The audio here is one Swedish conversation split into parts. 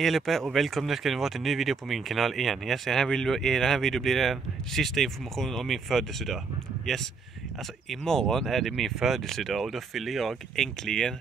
Hej allihopa och välkomna ska ni vara till en ny video på min kanal igen. Yes, i, den här video, I den här videon blir det den sista informationen om min födelsedag. Yes, alltså imorgon är det min födelsedag och då fyller jag äntligen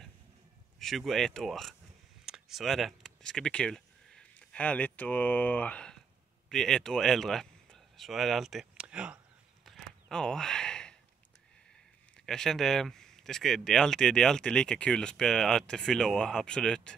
21 år. Så är det. Det ska bli kul. Härligt att bli ett år äldre. Så är det alltid. Ja. ja. Jag kände det, ska, det, är alltid, det är alltid lika kul att, spela, att fylla år, absolut.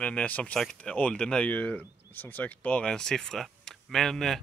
Men eh, som sagt, åldern är ju som sagt bara en siffra. Men eh,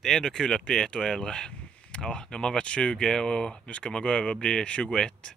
det är ändå kul att bli ett år äldre. Ja, nu har man varit 20 och nu ska man gå över och bli 21.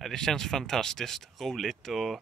Ja, det känns fantastiskt roligt och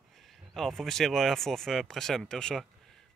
ja, får vi se vad jag får för presenter. Och så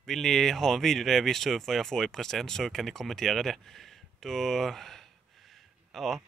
vill ni ha en video där jag visar upp vad jag får i present så kan ni kommentera det. Då, ja,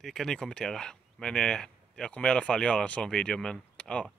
det kan ni kommentera. Men eh, jag kommer i alla fall göra en sån video men ja,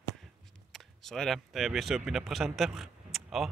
så är det. Där jag visar upp mina presenter. Ja.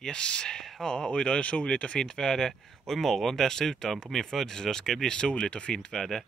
Yes. Ja, och idag är det soligt och fint väder. Och imorgon dessutom på min födelsedag ska det bli soligt och fint väder.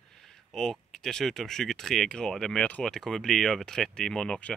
Och dessutom 23 grader. Men jag tror att det kommer bli över 30 imorgon också.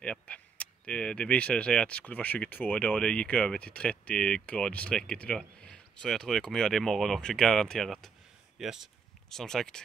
Japp. Det, det visade sig att det skulle vara 22 idag och det gick över till 30 grader strecket idag. Så jag tror det kommer göra det imorgon också, garanterat. Yes. Som sagt,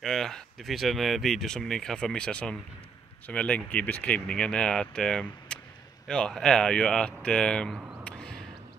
ja, det finns en eh, video som ni kanske har missat som som jag länkar i beskrivningen är att eh, ja, är ju att eh,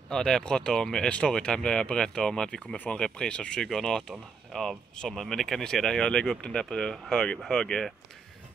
ja, där jag pratar om eh, Storytime där jag berättar om att vi kommer få en repris av 2018 av sommaren. Men det kan ni se där, jag lägger upp den där på höger, höger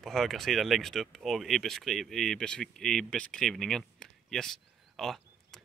på högra sidan längst upp och i, beskriv, i, beskriv, i beskrivningen. Yes, ja,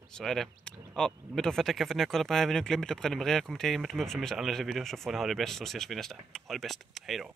så är det. Ja, men då får jag tacka för att ni har kollat på den här videon. Glöm inte att prenumerera, kommentera, ge mig upp som missar alla nästa video så får ni ha det bäst så ses vi nästa. Ha det bäst, hejdå!